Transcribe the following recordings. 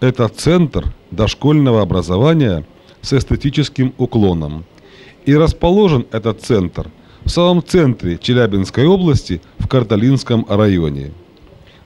Это центр дошкольного образования с эстетическим уклоном. И расположен этот центр в самом центре Челябинской области в Карталинском районе.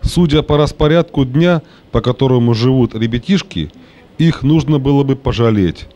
Судя по распорядку дня, по которому живут ребятишки, их нужно было бы пожалеть.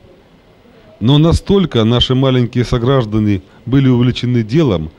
Но настолько наши маленькие сограждане были увлечены делом,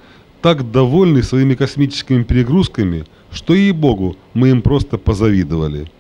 так довольны своими космическими перегрузками, что, ей-богу, мы им просто позавидовали.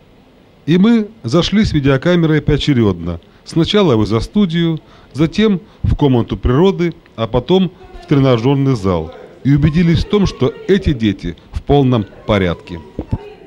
И мы зашли с видеокамерой поочередно. Сначала в за студию, затем в комнату природы, а потом в тренажерный зал. И убедились в том, что эти дети в полном порядке.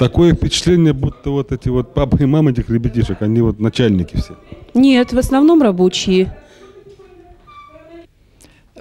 Такое впечатление, будто вот эти вот папы и мамы этих ребятишек, они вот начальники все. Нет, в основном рабочие.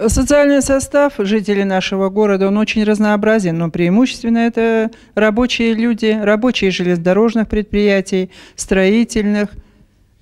Социальный состав жителей нашего города, он очень разнообразен, но преимущественно это рабочие люди, рабочие железнодорожных предприятий, строительных,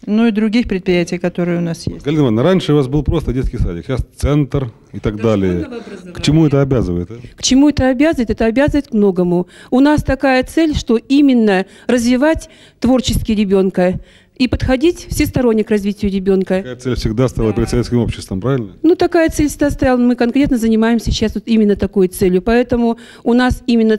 ну и других предприятий, которые у нас есть. Галина Ивановна, раньше у вас был просто детский садик, сейчас центр и так далее. К чему это обязывает? А? К чему это обязывает? Это обязывает к многому. У нас такая цель, что именно развивать творчески ребенка, и подходить всесторонне к развитию ребенка. Такая цель всегда стала перед советским обществом, правильно? Ну, такая цель всегда стояла. Мы конкретно занимаемся сейчас вот именно такой целью. Поэтому у нас именно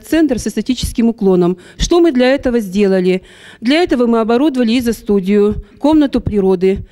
центр с эстетическим уклоном. Что мы для этого сделали? Для этого мы оборудовали изо-студию, комнату природы.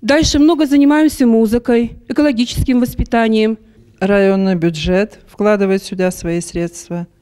Дальше много занимаемся музыкой, экологическим воспитанием. Районный бюджет вкладывает сюда свои средства –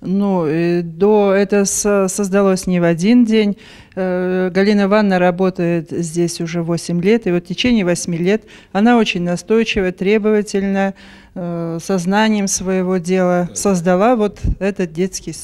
ну, до это создалось не в один день. Э, Галина Ивановна работает здесь уже 8 лет, и вот в течение 8 лет она очень настойчиво, требовательно, э, сознанием своего дела создала вот этот детский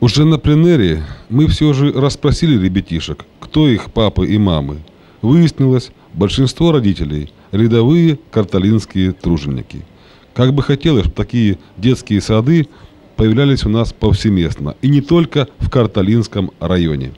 Уже на пленэре мы все же расспросили ребятишек, кто их папы и мамы. Выяснилось, большинство родителей – рядовые карталинские труженики – как бы хотелось, чтобы такие детские сады появлялись у нас повсеместно, и не только в Карталинском районе.